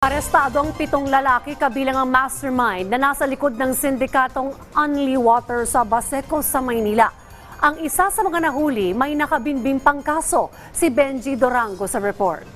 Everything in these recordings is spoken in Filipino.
Arestado ang pitong lalaki kabilang ang mastermind na nasa likod ng sindikatong Unli Water sa Baseco sa Maynila. Ang isa sa mga nahuli may nakabinbing pang kaso, si Benji Dorango sa report.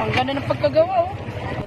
Ang ganda ng pagkagawa, oh.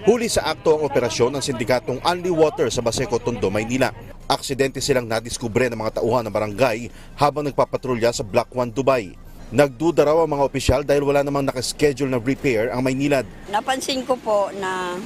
Huli sa akto ang operasyon ng sindikatong Unli Water sa Baseco, Tondo, Maynila. Aksidente silang nadiskubre ng mga tauhan ng barangay habang nagpapatrolya sa Block 1, Dubai. Nagduda raw ang mga opisyal dahil wala namang nakaschedule na repair ang Maynilad. Napansin ko po na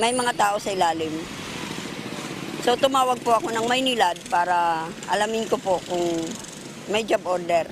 may mga tao sa ilalim. So tumawag po ako ng Maynilad para alamin ko po kung may job order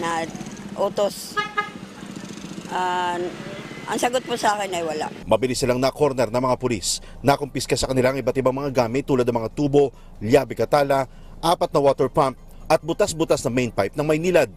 na utos. Ah, ang sagot po sa akin ay wala. Mabilis silang na-corner ng mga pulis. Nakumpiska sa kanilang iba't ibang mga gamit tulad ng mga tubo, liyabi katala, apat na water pump at butas-butas na main pipe ng Maynilad.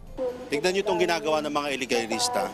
Tignan nyo itong ginagawa ng mga illegalista.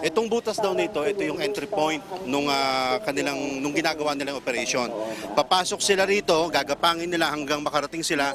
Itong butas daw nito, ito yung entry point nung ah, kanilang nung ginagawa nilang operation. Papasok sila rito, gagapangin nila hanggang makarating sila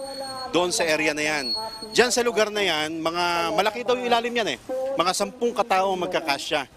doon sa area na yan. Diyan sa lugar na yan, mga malaki daw yung ilalim yan eh. Mga sampung katao magkakasya.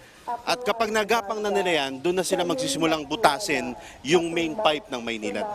At kapag nagapang na nila yan, doon na sila magsisimulang butasin yung main pipe ng Maynilad.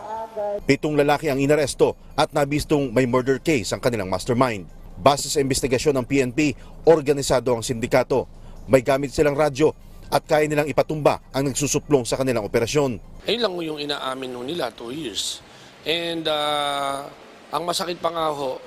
Pitong lalaki ang inaresto at nabistong may murder case ang kanilang mastermind. Base sa investigasyon ng PNP, organisado ang sindikato. May gamit silang radyo at kaya nilang ipatumba ang nagsusuplong sa kanilang operasyon. Ayun lang yung inaamin nila, two years. And ah, ang masakit pa nga ho,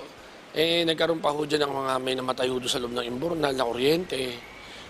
eh nagkaroon pa ho dyan ng mga may namatay ho sa loob ng imbornal na kuryente.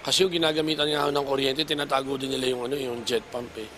Kasi yung ginagamitan nga ho ng kuryente, tinatago din nila yung, ano, yung jet pump eh.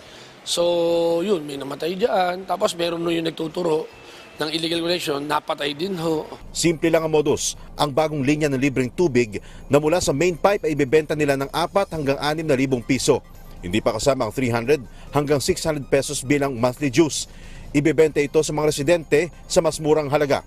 So yun, may namatay dyan. Tapos meron no yung nagtuturo ng illegal connection, napatay din ho. Simple lang ang modus. Ang bagong linya ng libreng tubig na mula sa main pipe ay ibebenta nila ng 4 hanggang 6 na libong piso. Hindi pa kasama ang 300 hanggang 600 pesos bilang monthly dues. Ibebenta ito sa mga residente sa mas murang halaga.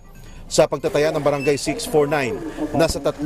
Sa pagtataya ng Barangay 649, nasa 3,000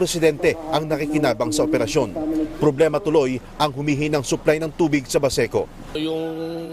residente ang nakikinabang sa operasyon. Problema tuloy ang humihinang supply ng tubig sa Baseco. Yung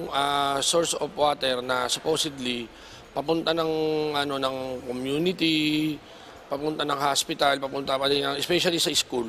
ah, source of water na supposedly papunta ng ano ng community, papunta ng hospital, papunta pa din especially sa school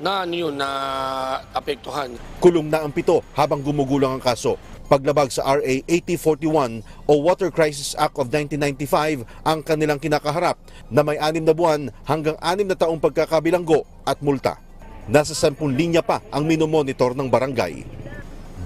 na ano yun na apektuhan. Kulong na ang pito habang gumugulang ang kaso. Paglabag sa RA 8041 o Water Crisis Act of 1995 ang kanilang kinakaharap na may anim na buwan hanggang anim na taong pagkakabilanggo at multa. Nasa 10 linya pa ang minomonitor ng barangay.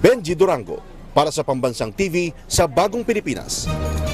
Benji Durango para sa Pambansang TV sa Bagong Pilipinas.